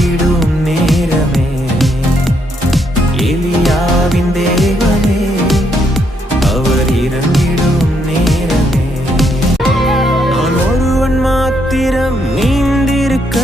அவர் நேரமே. எலியாவின் தேவனே அவர் இறங்கிடும் நேரமே. நான் ஒருவன் மாத்திரம் நீந்திருக்க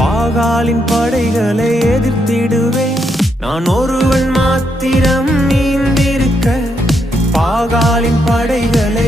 பாகாலின் படைகளை எதிர்த்திடுவேன். நான் ஒருவன் மாத்திரம் நீந்திருக்க பாகாலின் படைகளை